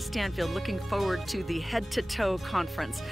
Stanfield looking forward to the Head to Toe Conference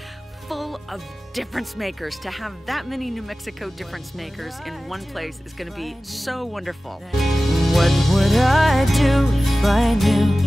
full of difference makers. To have that many New Mexico difference makers in one place is going to be so wonderful. What would I do if I knew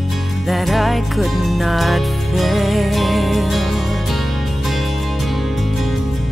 that I could not fail?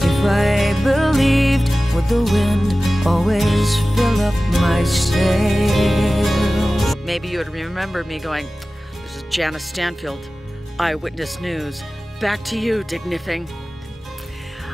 If I believed, would the wind always fill up my sail? Maybe you would remember me going, This is Jana Stanfield, Eyewitness News. Back to you, Dick Niffing.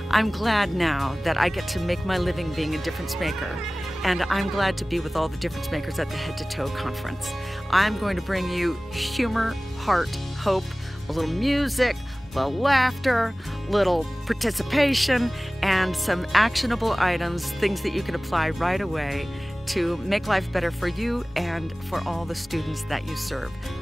I'm glad now that I get to make my living being a difference maker. And I'm glad to be with all the difference makers at the Head to Toe Conference. I'm going to bring you humor, heart, hope, a little music, a little laughter, little participation, and some actionable items, things that you can apply right away to make life better for you and for all the students that you serve.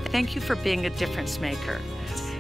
Thank you for being a difference maker.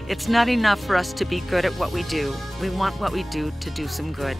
It's not enough for us to be good at what we do. We want what we do to do some good.